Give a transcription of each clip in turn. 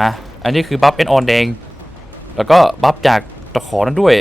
มา อันนี้คือบัฟเอ็นออนแดง แล้วก็บัฟจากตะขอนั้นด้วย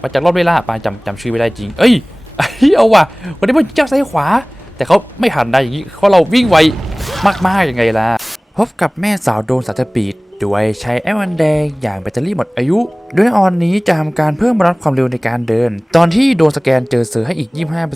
มาจากรอบเวลาปาจำจำชื่อไม่ได้จริง เอ้ยเอ้ยเอาว่ะวันนี้มันจากซ้ายขวา แต่เขาไม่หันได้อย่างนี้เพราะเราวิ่งไวมากๆยังไงล่ะพบกับแม่สาวโดนสัตว์ปีด ด้วยใช้แอวันแดงอย่างแบตเตอรี่หมดอายุ ด้วยออนนี้จะทำการเพิ่มระดับความเร็วในการเดิน ตอนที่โดนสแกนเจอเสือให้อีก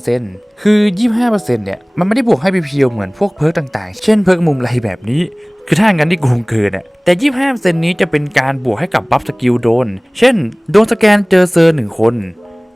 25%คือ 25%เนี่ย มันไม่ได้บวกให้เพียวๆเหมือนพวกเพิร์กต่างๆ เช่นเพิร์กมุมไรแบบนี้ คือถ้างั้นที่โกงเกินอะแต่ 25%นี้จะเป็นการบวกให้กับบัฟสกิลโดน เช่น โดนสแกนเจอเซอร์หนึ่งคน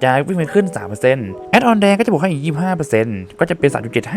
จะวิ่งไปขึ้น 3%แอดออนแดงก็จะบวกให้อีก 25%ก็จะเป็น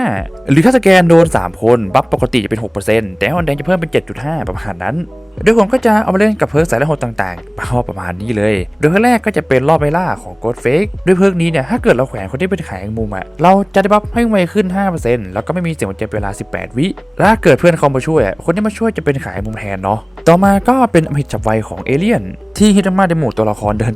3.75 หรือถ้าสแกนโดน 3 คน บัฟปกติจะเป็น 6%แต่แอดออนแดงจะเพิ่มเป็น 7.5 ประมาณนั้น โดยผมก็จะเอามาเล่นกับเพิร์กสายละหดต่างๆก็ประมาณนี้เลย โดยเพิร์กแรกก็จะเป็นรอบไวล่าของโกดเฟกด้วยเพิร์กนี้เนี่ยถ้าเกิดเราแขวนคนที่เป็นขายแมงมุมอะเราจะได้บัฟให้ไวขึ้น 5%แล้วก็ไม่มีเสียงหัวใจเป็นเวลา 18 วิและถ้าเกิดเพื่อนเขามาช่วยอะคนที่มาช่วยจะเป็นขายมงมุมแทนเนาะต่อมาก็เป็นอมิตฉับไวของเอเลี่ยน ที่ฮิตมาในหมู่ตัวละครเดิน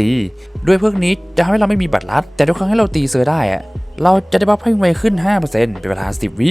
ตี ด้วยเพิร์กนี้จะทำให้เราไม่มีบัตรลัด แต่ทุกครั้งให้เราตีเซอร์ได้อะเราจะได้บัฟให้ไวขึ้น 5%เป็นเวลา 10 วิ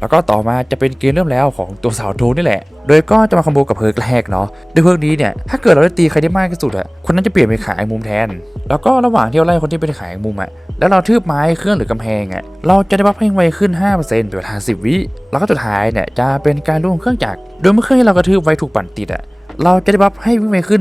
แล้วก็ต่อมาจะเป็นเกมเริ่มแล้วของตัวสาวโดนนี่แหละ โดยก็จะมาคอมโบกับเพิร์กแรกเนาะด้วยเพิร์กนี้เนี่ยถ้าเกิดเราได้ตีใครได้มากที่สุดอะคนนั้นจะเปลี่ยนเป็นขายมุมแทน แล้วก็ระหว่างที่เราไล่คนที่เป็นขายมุมอะแล้วเราทืบไม้เครื่องหรือกำแพงอะเราจะได้บัฟให้ไวขึ้น5%เป็นเวลา10วิแล้วก็สุดท้ายเนี่ยจะเป็นการล่วงเครื่องจักรโดยเมื่อเครื่องที่เรากระทืบไวถูกปั่นติดอะเราจะได้บัฟให้วิ่งไวขึ้น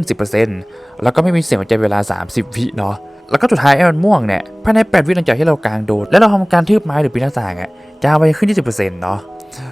10%แล้วก็ไม่มีเสียงหัวใจเวลา 30 วิเนาะแล้วก็สุดท้ายไอ้มันม่วงเนี่ยภายใน 8 วิหลังจากที่เรากางโดนแล้วเราทำการทืบไม้หรือปีนหน้าต่างอะ จะเอาไปขึ้น 20%เนาะ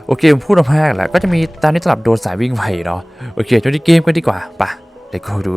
โอเคผมพูดมากแล้วก็จะมีตามนี้สำหรับโดนสายวิ่งไวเนาะโอเคจบที่เกมกันดีกว่าปะเดี๋ยวก็ดู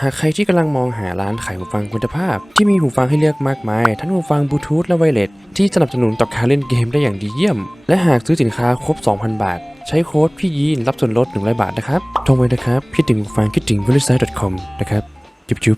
หากใครที่กำลังมองหาร้านขายหูฟังคุณภาพ ที่มีหูฟังให้เลือกมากมาย ทั้งหูฟังบลูทูธและไวเลสที่สนับสนุนต่อการเล่นเกมได้อย่างดีเยี่ยม และหากซื้อสินค้าครบ 2,000 บาท ใช้โค้ดพี่ยีนรับส่วนลด100บาทนะครับทรไว้นะครับ คิดถึงหูฟังคิดถึง v e r i s i t e c o m นะครับจุ๊บจุ๊บ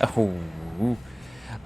โอ้โห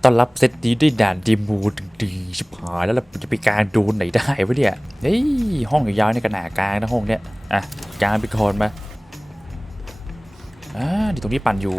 ต้อนรับเซตนี้ด้วยด่านดีมูดีชิบหายแล้วเราจะไปกลางโดนไหนได้วะเนี่ยเฮ้ยห้องยาวๆนี่กระหนากลางนะห้องเนี้ยอะกลางไปก่อนมาอ่าดีตรงนี้ปั่นอยู่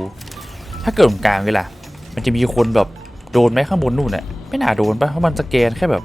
ถ้าเกิดผมกลางเลยล่ะ มันจะมีคนแบบโดนไหมข้างบนนู่นน่ะไม่น่าโดนปะเพราะมันสแกนแค่แบบ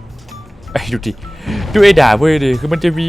ไอ้ดูดิดูไอ้ด่านเว้ยดิคือมันจะมี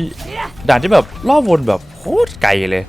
ด่านที่แบบรอบวนแบบโคตรไกลเลย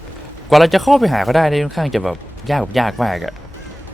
กว่าเราจะเข้าไปหาเขาได้เนี่ยค่อนข้างจะแบบยากแบบยากมากอะ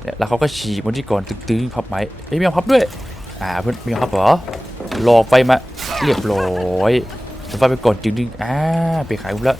เนี่ยแล้วเขาก็ฉีกบนที่ก่อนตึงๆพับไม้เอ้ยไม่เอาพับด้วย อ่าเพื่อนไม่เอาพับเหรอหลอกไฟมาเรียบร้อยเอาไฟไปก่อนจึงดึงอ่าไปขายผมแล้ว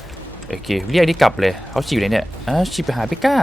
โอเคเรียกนี่กลับเลยเขาฉีกเลยเนี่ยอ่าฉีกไปหาไปก้า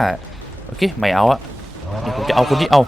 โอเคไม่เอาอะนี่ผมจะเอาคนที่เอา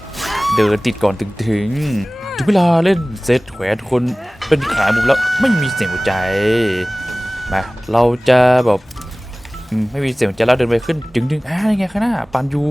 เดินติดก่อนถึงถึงถึงเวลาเล่นเซตแขวนคนเป็นขายมุมแล้วไม่มีเสียงหัวใจมาเราจะแบบไม่มีเสียงจแล้วเดินไปขึ้นดึงดึงอ่าไงข้างหน้าปันยู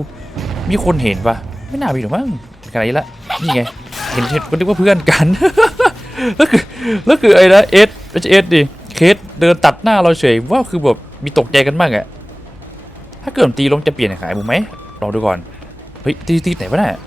มีคนเห็นปะไม่น่ามีหรอกมั้งขนาดนี้ละนี่ไงเห็นเห็นก็นึกว่าเพื่อนกันแล้วคือแล้วคือไอ้นะเอสไม่ใช่เอสดิเคสเดินตัดหน้าเราเฉยว่าคือแบบมีตกใจกันบ้างอะถ้าเกิดตีลงจะเปลี่ยนขายมุมไหมลองดูก่อนเฮ้ยตีตีไหนวะน่ะ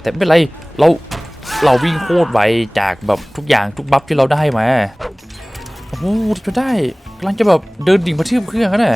แต่ไม่เป็นไรเราเราวิ่งโคตรไวจากแบบทุกอย่างทุกบัฟที่เราได้มาโอ้โหจะได้กำลังจะแบบเดินดิ่งมาที่เครื่องแล้วน่ะ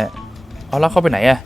เอาแล้วเข้าไปไหนอะ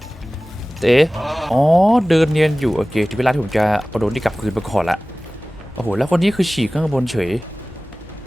เต๋ อ๋อ เดินเนียนอยู่ โอเค ถึงเวลาที่ผมจะเอาโดนที่กลับคืนไปก่อนละ โอ้โห แล้วคนนี้คือฉีกข้างบนเฉย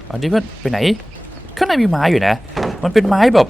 อันนี้เพื่อนไปไหน ข้างในมีไม้อยู่นะ มันเป็นไม้แบบ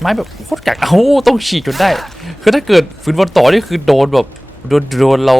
ไม้แบบโคตรกักเอ้าต้องฉีกจนได้ คือถ้าเกิดฝืนบนต่อนี่คือโดนแบบโดนโดนเรา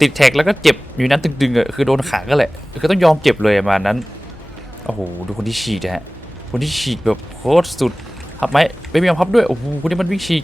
ติดแท็กแล้วก็เจ็บอยู่นั้นตึงๆอะคือโดนขังก็แหละ คือต้องยอมเจ็บเลยประมาณนั้น โอ้โห ดูคนที่ฉีกนะฮะ คนที่ฉีกแบบโคตรสุดพับไหมไม่มีพับด้วย โอ้โห คนนี้มันวิ่งฉีก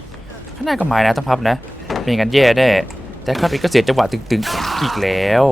ข้างหน้าก็หมายนะต้องพับนะ ไม่างั้นแย่แน่ แต่ครับเองก็เสียจังหวะตึงๆอีกแล้ว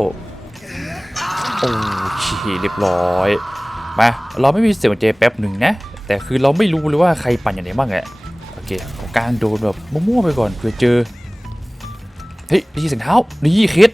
โอ้ชีเรียบร้อย มา เราไม่มีเสียงหัวใจแป๊บหนึ่งนะ แต่คือเราไม่รู้เลยว่าใครปั่นอย่างไรบ้างอะโอเคเอากลางโดนแบบมั่วๆไปก่อนเผื่อเจอ เฮ้ยได้ยินเสียงเท้านี่เคส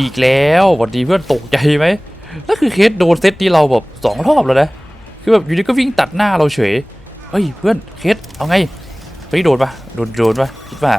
อีกแล้วหวันดีเพื่อนตกใจไหมแล้วคือเคสโดนเซตที่เราแบบสองรอบแล้วนะ คือแบบอยู่ดีก็วิ่งตัดหน้าเราเฉย เฮ้ยเพื่อนเคสเอาไงเฮ้ยโดนปะโดนโดนปะคิดว่า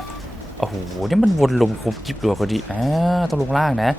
อ้โหนี่มันวนลมคมจิบตัวก็ดีอ่าต้องลงล่างนะ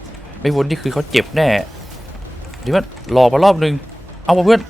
ไม่วนนี่คือเขาเจ็บแน่เดี๋ยวมันรอมารอบนึง เอามาเพื่อน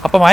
เอาไปไหม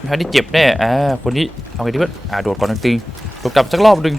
มีใครที่เจ็บแน่อ่าคนนี้เอาไงดีเพื่อนอ่าโดดก่อนตึงๆโดดกลับสักรอบนึง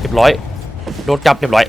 เรียบร้อย โดดกลับเรียบร้อย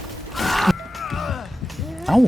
เอ้า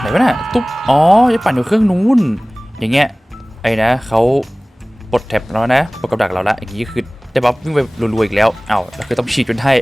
ไหนวะน่ะตุ๊บอ๋อจะปั่นอยู่เครื่องนู้นอย่างเงี้ยไอ้นะเขาปลดแท็บแล้วนะปลดกับดักเราละอย่างงี้คือได้บัฟวิ่งไปรัวๆอีกแล้วเอ้าแล้วคือต้องฉีดจนให้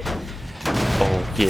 เค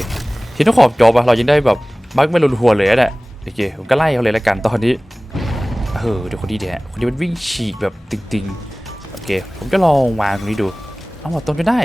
ที่ต้ขอบจอบอะเรายังได้แบบบัฟไม่รัวเลยนะโอเคผมก็ไล่เขาเลยละกันตอนนี้เออเดี๋ยวคนนี้เนี่ยคนนี้มันวิ่งฉีกแบบติงๆโอเค ผมจะลองวางตรงนี้ดูเอาหมดต้นจนได้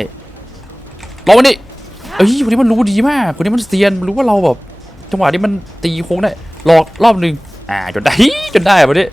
ลองมันดิเอ้ยคนนี้มันรู้ดีมากคนนี้มันเซียนรู้ว่าเราแบบจังหวะนี้มันตีโค้งได้หลอกรอบหนึ่งอ่าจนได้จนได้วันนี้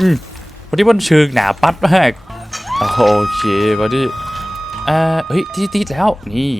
อืมวันนี้มันเชิงหนาปัดมากโอเคบัดดี้อ่าเฮ้ยตีตีแล้วนี่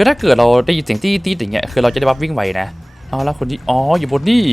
คือถ้าเกิดเราได้ยินเสียงตีตีอย่างเงี้ยคือเราจะได้บัฟวิ่งไวนะเอาแล้วคนนี้อ๋ออยู่บนนี่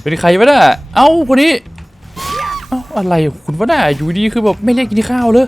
เป็นใครวะน่ะเอ้าคนนี้เอ้าอะไรคุณวะน่ะอยู่ดีคือแบบไม่เรียกกินข้าวเลย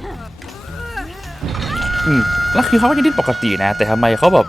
อืมแล้วคือเขาก็ยังดิ้นปกตินะ แต่ทำไมเขาแบบ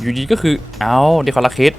อยู่ดีก็คือเอ้าเดคอลลาเคส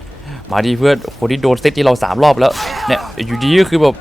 มาดีเพื่อนคนที่โดนเซตที่เราสามรอบแล้วเนี่ยอยู่ดีก็คือแบบ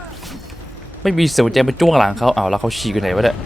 ไม่มีเสียวใจมาจ้วงหลังเขาเอาแล้วเขาฉีกไปไหนวะเนี่ย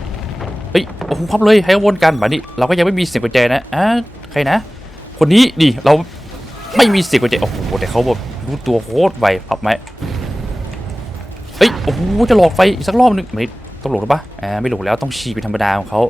ฮ้ยโอ้โหพับเลยให้เขาวนกันมานี่เราก็ยังไม่มีเสียงกุญแจนะอ่าใครนะ คนนี้ดิเราไม่มีเสียงกุญแจโอ้โหแต่เขาแบบรู้ตัวโคตรไวพับไหมเฮ้ยโอ้โหจะหลอกไฟอีกสักรอบนึงไม่ต้องหลอกหรือปะอ่าไม่หลอกแล้วต้องฉีกเป็นธรรมดาของเขา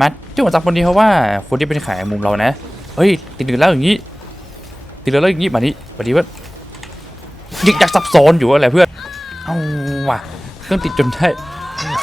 มาเจ้าของจับคนนี้เขาว่าคนที่เป็นขายมุมเรานะเฮ้ยติดหนึ่งแล้วอย่างนี้ติดแล้วอย่างนี้มานี่มาดีว่ายิงจากซับซ้อนอยู่อะไรเพื่อนเอาว่ะเครื่องติดจนได้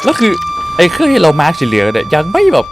แล้วคือ ไอ้เครื่องที่เรามาร์กสีเหลืองเนี่ยยังไม่แบบ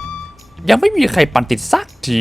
ยังไม่มีใครปั่นติดสักที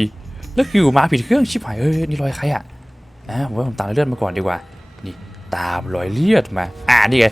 แล้วคือมาผิดเครื่องชิบหายเอ้ยนี่รอยใครอะอ่าผมว่าผมตามรอยเลือดมาก่อนดีกว่า นี่ตามรอยเลือดมา อ่านี่ไง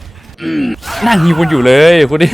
นั่งหิวกันอยู่เลยคนนี้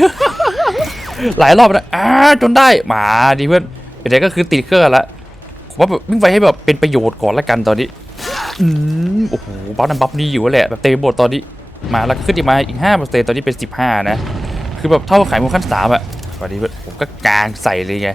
หลายรอบแล้วอ่าจนได้มาดีเพื่อนเป็นไรก็คือติดเครื่องละผมว่าแบบวิ่งไปให้แบบเป็นประโยชน์ก่อนละกันตอนนี้อืมโอ้โหบัฟน้ำบัฟนี่อยู่แหละแบบเต็มบทตอนนี้มาแล้วก็ขึ้นมาอีกห้าเปอร์เซ็นต์ตอนนี้เป็นสิบห้านะ คือแบบเท่าขายมูลขั้นสามอะตอนนี้ผมก็กางใส่เลยไง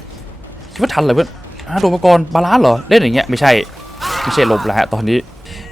คิดว่าทันเหรอเพื่อนอ่าโดนมาก่อนบาลานซ์เหรอเล่นอย่างเงี้ยไม่ใช่ไม่ใช่ลบแล้วฮะตอนนี้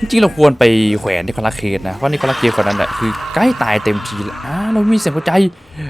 จริงๆเราควรไปแขวนนิโคลัสเคสนะเพราะนิโคลัสเคสคนนั้นแหละคือใกล้ตายเต็มทีแล้วอ่าเรามีเสียงหัวใจ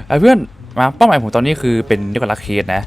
อ่าเพื่อนมาเป้าหมายผมตอนนี้คือเป็นนิโคลัสเคสนะ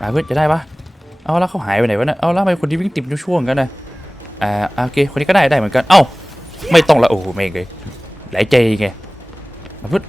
มาเพื่อนจะได้ปะเอาแล้วเขาหายไปไหนวะเนี่ยเอาแล้วทำไมคนที่วิ่งติดช่วงๆกันนะอ่าโอเคคนนี้ก็ได้ได้เหมือนกันเอ้าไม่ต้องละโอ้โหไม่เลยหลายใจไง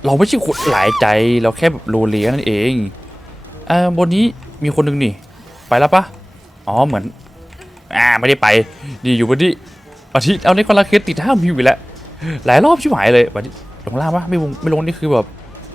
เราไม่ใช่คนหลายใจเราแค่แบบโลเลนั่นเองเอ่อบนนี้มีคนหนึ่งนี่ ไปแล้วปะอ๋อเหมือนอ่าไม่ได้ไปนี่อยู่บนนี้อาทิตย์เอาในคอนละเคสติดห้ามพิวอีกแล้วหลายรอบชิบหายเลยวันนี้ลงล่างปะไม่ลงไม่ลงนี่คือแบบ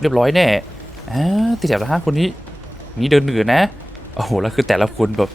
เรียบร้อยแน่อ่าติดแถบละห้าคนนี้นี่เดินเหนือนะโอ้โหแล้วคือแต่ละคนแบบ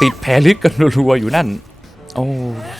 ติดแผลลึกกันรัวๆอยู่นั่นโอ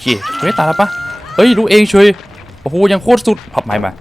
เคไม่ตายแล้วปะเอ้ยรู้เองช่วยโอ้โหยังโคตรสุดพับไม้มา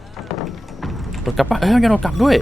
รถกลับปะเอ้ยยังรถกลับด้วย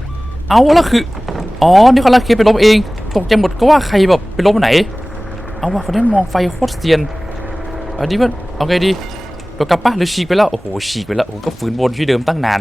เอาแล้วคือ อ๋อ นี่เขาลักเคไปล้มเอง ตกใจหมดก็ว่าใครแบบไปล้มไหน เอาว่ะคนนั้นมองไฟโคตรเซียนอาดิเพื่อนเอาไงดีรถกลับปะหรือฉีกไปแล้ว โอ้โห ฉีกไปแล้วโอ้โหก็ฝืนวนที่เดิมตั้งนาน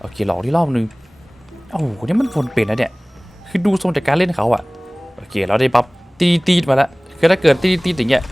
โอเคหลอกที่รอบนึงโอ้โหคนนี้มันวนเป็นนะเนี่ย คือดูทรงจากการเล่นเขาอะโอเค เราได้ปั๊บตีตีมาแล้ว คือถ้าเกิดตีตีอย่างเงี้ย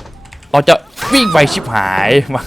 เราจะวิ่งไปชิบหายมา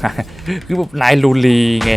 คือแบบนายลูลีไง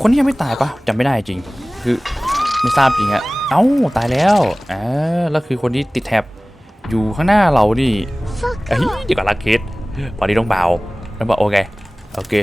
คนนี้ยังไม่ตายปะจำไม่ได้จริง คือไม่ทราบจริงอะเอ้าตายแล้วอ่าแล้วคือคนที่ติดแท็บอยู่ข้างหน้าเรานี่เฮ้ยเดี๋ยวก่อนละเคสวันนี้ต้องเบาต้องเบาโอเคโอเค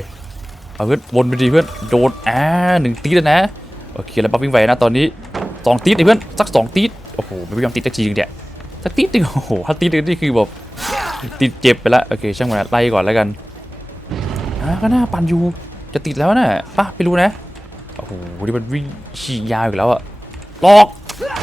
เอาเพื่อนวนไปดีเพื่อนโดนอ่าหนึ่งตีดแล้วนะโอเคแล้วปั๊บวิ่งไปนะตอนนี้สองตีดดิเพื่อนสักสองตีดโอ้โหไม่ยอมติดสักทีนึงเดียสักตีดหนึงโอ้โหถ้าตีดหนึงนี่คือแบบติดเจ็บไปละโอเคช่างมันไล่ก่อนแล้วกันอ่าก็น่าปั่นอยู่จะติดแล้วนะป่ะไปรู้นะ โอ้โหนี่มันวิ่งฉี่ยาวอีกแล้วอะลอก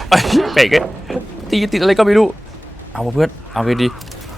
ไอ้ยเบรกเลยตีติดอะไรก็ไม่รู้ เอาเพื่อน เอาไงดี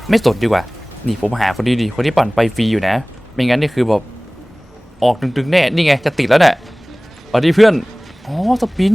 ไม่สดดีกว่า นี่ผมหาคนนี้ดี คนที่ปั่นไปฟรีอยู่นะ ไม่งั้นนี่คือแบบออกตึงๆแน่ นี่ไงจะติดแล้วเนี่ยเอาดีเพื่อน อ๋อสปิน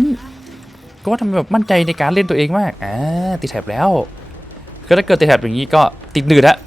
ก็ทำไมแบบมั่นใจในการเล่นตัวเองมาก อ่าติดแถบแล้วคือถ้าเกิดติดแถบอย่างนี้ก็ติดหนืดละ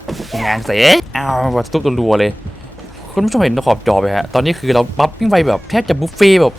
งานเสียอ้าววัตถุตัวรัวเลย คุณผู้ชมเห็นขอบจอไปฮะ ตอนนี้คือเราปั๊บวิ่งไปแบบแทบจะบุฟเฟ่แบบ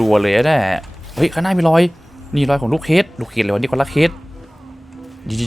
รัวๆเลยนะเฮ้ยข้างหน้ามีรอย นี่รอยของลูกเคส ลูกเคสเลยวันนี้คนละเคส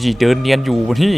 ดีๆเดินเนียนอยู่บนที่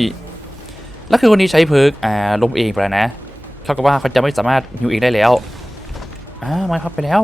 แล้วคือคนนี้ใช้เพิร์กอ่าล้มเองไปแล้วนะเท่ากับว่าเขาจะไม่สามารถฮิวเองได้แล้ว อ่ามาครับไปแล้ว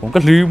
ผมก็ลืม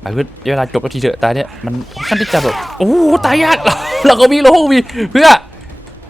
ไปเพื่อนเวลาจบแล้วทีเถอะตายเนี่ยมันค่อนที่จะแบบโอ้ตายยากเราก็มีโลกมีเพื่อ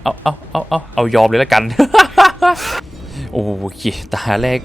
เอาเอาเอาเอาเอายอมเลยแล้วกัน โอเคตาแรก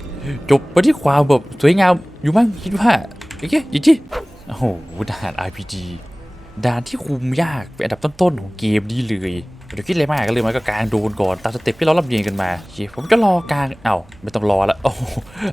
จบไปที่ความแบบสวยงามอยู่บ้างคิดว่าโอเคยิงจีโอ้โหทหาร RPG ด่านที่คุมยากเป็นอันดับต้นๆของเกมนี้เลยเดี๋ยวคิดอะไรมากก็เลยมันก็กลางโดนก่อนตามสเต็ปที่เราลำเรียงกันมาเผมจะรอกลางเอ้าไม่ต้องรอล้วโอ้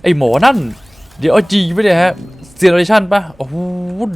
ไอหมอนั่น เดี๋ยวเอาจีไม่ได้ฮะเซนเลชันปะโอ้โห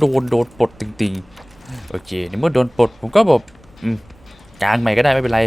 โดนโดนปลดติงๆโอเคในเมื่อโดนปลดผมก็แบบอืมกลางใหม่ก็ได้ไม่เป็นไร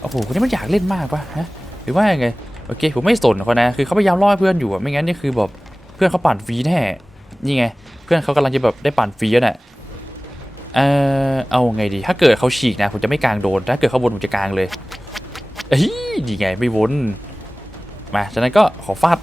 โอ้โหคนนี้มันอยากเล่นมากปะฮะ หรือว่ายังไงโอเคผมไม่สนเขานะคือเขาพยายามล่อให้เพื่อนอยู่อะไม่งั้นนี่คือแบบเพื่อนเขาปั่นฟรีแน่นี่ไง เพื่อนเขากำลังจะแบบได้ปั่นฟรีแล้วน่ะเออเอาไงดี ถ้าเกิดเขาฉีกนะผมจะไม่กลางโดนถ้าเกิดเขาวนผมจะกลางเลยเฮ้ยดีไงไม่วนมาจากนั้นก็ขอฟาด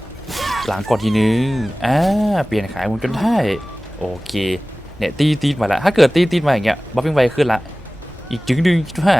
หลังก่อนทีนึงอ่าเปลี่ยนขายมุมจนได้โอเคเนี่ยตีตีมาละถ้าเกิดตีตีมาอย่างเงี้ยบัฟฟิ้งไวขึ้นละอีกจึงหนึ่งว่า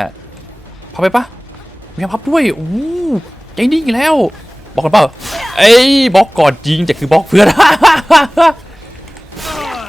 พับไปปะ มีการพับด้วยโอู้ใจนิ่งอีกแล้ว บอกกันเปล่าเอ้ยบล็อกก่อนจริงแต่คือบล็อกเพื่อน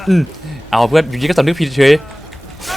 อืมเอาเพื่อนอยู่ดีก็สำนึกผิดเฉย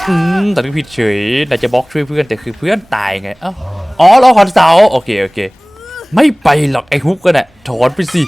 อืมสำนึกผิดเฉยแต่จะบล็อกช่วยเพื่อนแต่คือเพื่อนตายไงเอ้าอ๋อเราหอนเสาโอเคโอเค ไม่ไปหรอกไอ้ฮุกก็น่ะถอนไปสิ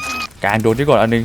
กางโดนด้วยก่อนอันหนึง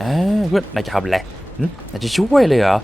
อ่าเพื่อนนายจะทำอะไรหึนายจะช่วยเลยเหรอ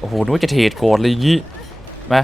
โอ้โหนึกว่าจะเทรดโกรธอะไรอย่างงี้มา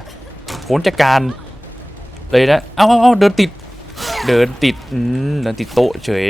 ผลจากการ เลยนะ เอาเอาเอาเดินติด เดินติด อืม เดินติดโต๊ะเฉย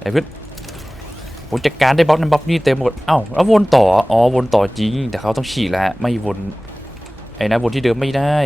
ไอ้เพื่อนผลจากการได้บล็อกนั้นบล็อกนี่เต็มหมด เอ้า แล้ววนต่อ อ๋อ วนต่อจริง แต่เขาต้องฉีกแล้วฮะไม่วน ไอ้นะวนที่เดิมไม่ได้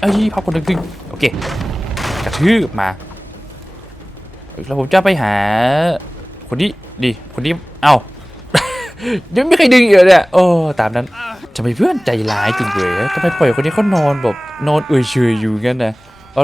ไอ้ยพับคนหนึ่งดึงโอเค กระทืบมา แล้วผมจะไปหา คนนี้ดิ คนนี้ เอ้า ยังไม่เคยดึงอีกเหรอเนี่ย โอ้ ตามนั้น ทำไมเพื่อนใจร้ายจริงเลยทำไมปล่อยคนนี้เขานอนแบบนอนเอื่อยเฉยอยู่งั้นนะ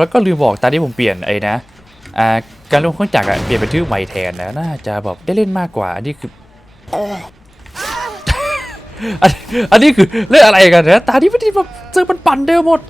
แล้วก็ลืมบอกตอนที่ผมเปลี่ยนไอ้นะอ่าการลงเครื่องจักรอะเปลี่ยนเป็นทื่อใหม่แทนนะน่าจะแบบได้เล่นมากกว่าอันนี้คืออันอันนี้คือเล่นอะไรกันนะตาที่ไม่ได้แบบเจอมันปั่นเดียวหมด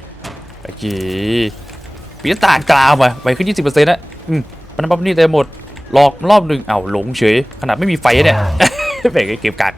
โอเคปีนตากลาวมาไปขึ้นยี่สิบเปอร์เซ็นต์นะอืมมันปั๊บนี่เต็มหมดหลอกรอบหนึ่งเอ้าหลงเฉยขนาดไม่มีไฟเนี่ยแบ่งไอ้เก็บกัก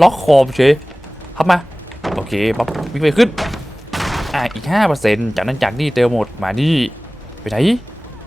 ล็อกคอมเฉยเข้ามา โอเคปั๊บวิ่งไปขึ้น อะอีกห้าเปอร์เซนต์จากนั้นจากนี่เต็มหมดมานี่ไปไหน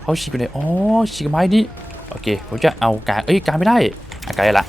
เขาฉีกไปไหนอ๋อฉีกไม้นี่โอเคผมจะเอาการเอ้ยการไม่ได้อะไกลละ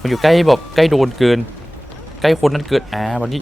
มันอยู่ใกล้แบบใกล้โดนเกิน ใกล้คนนั้นเกินอ่าวันนี้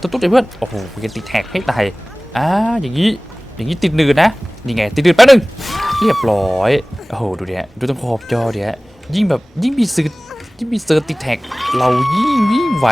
ตุ๊ดตุ๊ดเลยเพื่อนโอ้โหเป็นติดแท็กให้ตายอ่าอย่างนี้อย่างนี้ติดหนืดนะนี่ไงติดหนืดแป๊บนึงเรียบร้อยโอ้โหดูเดิฮะดูตรงขอบจอดิฮะยิ่งแบบยิ่งมีซื้อยิ่งมีเซอร์ติดแท็กเรายิ่งยิ่งไว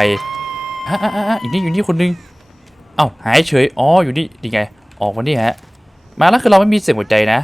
อะอะอะอะอยู่นี่อยู่นี่คนนึงเอ้าหายเฉยอ๋ออยู่นี่นี่ไง ออกมานี่ฮะ มาแล้วคือเราไม่มีเสียงหัวใจนะ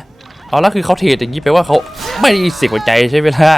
เอาแล้วคือเขาเทรดอย่างนี้แปลว่าเขาไม่ได้เสียงหัวใจใช่ไหมล่ะ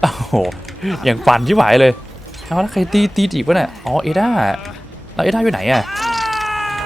โอ้โหอย่างปั่นที่หวายเลยเอาแล้วใครตีตีอีกวะเนี่ยอ๋อเอด้าแล้วเอด้าอยู่ไหนอะ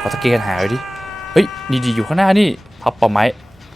ขอสแกนหาเลยดิเฮ้ยนี่ดีอยู่ข้างหน้านี่พับปะไม้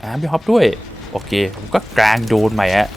อ่าพี่ฮอปด้วยโอเคผมก็กลางโดนใหม่ฮะ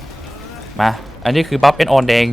มา อันนี้คือบัฟเป็นออนแดง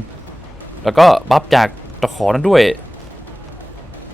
แล้วก็บัฟจากตะขอนั้นด้วย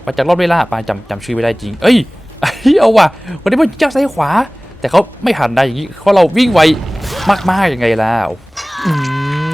มาจากรอบเวลาปาจำจำชื่อไม่ได้จริง เอ้ยเอ้ยเอาว่ะวันนี้มันจักซ้ายขวา แต่เขาไม่หันได้อย่างนี้เพราะเราวิ่งไวมากๆยังไงล่ะอื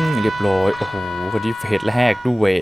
มเรียบร้อยโอ้โหวันนี้เฟสแรกด้วย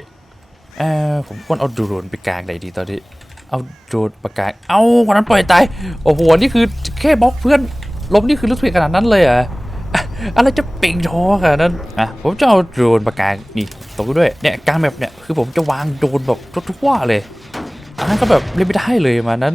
เออผมควรเอาโดรนไปกลางไหนดีตอนนี้เอาโดรนประกาศเอาคนนั้นปล่อยตายโอ้โหนี่คือแค่บล็อกเพื่อนล้มนี่คือรู้สึกขนาดนั้นเลยออะอะไรจะเป่งท้อขนาดนั้นอะผมจะเอาโดรนประกาศนี่ตกด้วยเนี่ยกลางแบบเนี่ยคือผมจะวางโดรนแบบทุกๆว่าเลย อันนั้นก็แบบเล่นไม่ได้เลยมานั้น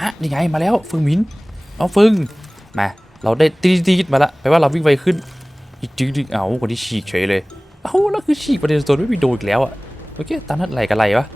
อะนี่ไงมาแล้วฟึงมินเอาฟึงมาเราได้ตีดีดมาละแปลว่าเราวิ่งไวขึ้นอีกจึงดึงเอาคนที่ฉีกเฉยเลยเอ้าแล้วคือฉีกประเด็นโซนไม่มีโดนอีกแล้วอะโอเคตามนั้นไหลกันไหลวะ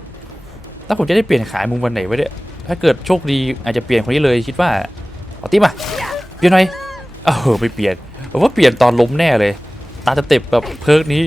แล้วผมจะได้เปลี่ยนขายมุมวันไหนไวะเนี่ยถ้าเกิดโชคดีอาจจะเปลี่ยนคนนี้เลยคิดว่าเอาติ๊บมาเปลี่ยนหน่อยเออไม่เปลี่ยนผมว่าเปลี่ยนตอนล้มแน่เลยตาจะเต็บแบบเพิร์กนี้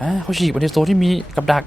อ่าเขาฉีกมาในโซนที่มีกับดัก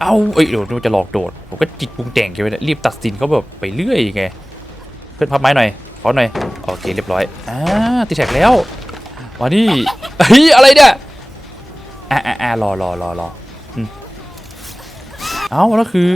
เอาเอ้ยเดี๋ยวนูจะหลอกโดด ผมก็จิตปรุงแต่งแกไปเนี่ยรีบตัดสินเขาแบบไปเรื่อยไงเพื่อนพับไม้หน่อยขอหน่อยโอเคเรียบร้อยอ่าติแท็กแล้วมานี่เฮ้ยอะไรเนี่ยอ่าอ่าอ่ารอรอรอรอเอ้าแล้วคือ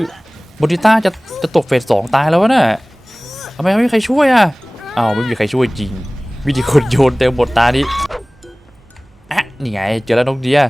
บริต้าจะจะตกเฟสสองตายแล้ววะน่ะทำไมไม่มีใครช่วยอะอ้าวไม่มีใครช่วยจริงวิธีคนโยนเต็มหมดตานี้อะนี่ไงเจอแล้วนกเดีย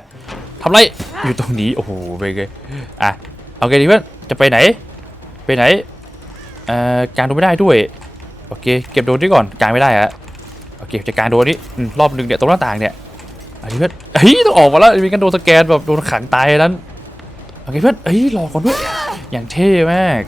ทำไรอยู่ตรงนี้โอ้โหไปเลยอะเอาไงดีเพื่อนจะไปไหน ไปไหนเอ่อการโดนไม่ได้ด้วยโอเคเก็บโดนนี้ก่อนการไม่ได้อะโอเคจะการโดนนี้รอบหนึ่งเนี่ยตรงหน้าต่างเนี่ยไอ้เพื่อนเฮ้ยต้องออกมาแล้วมีกันโดนสแกนแบบโดนขังตายนั้นโอเคเพื่อนเอ้ยรอก่อนด้วยอย่างเท่มาก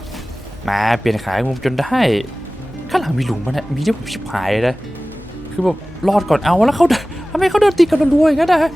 มาเปลี่ยนขายมุมจนได้ข้างหลังมีหลุมมันนะมีที่ผมชิบหายเลยคือแบบรอดก่อนเอาแล้วเขาทำไมเขาเดินตีกันรัวๆอย่างนั้นนะ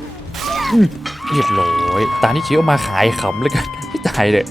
เรียบร้อยตานี่ชีออกมาขายขำเลยกันพี่ตายเลย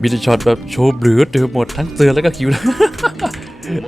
มีแต่ช็อตแบบโชว์เบลือเดือหมดทั้งเตือนแล้วก็คิว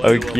โอเค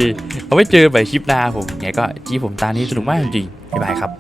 เอาไว้เจอใหม่คลิปหน้าผมไงก็จีผมตานี้สนุกมากจริงๆบ๊ายบายครับ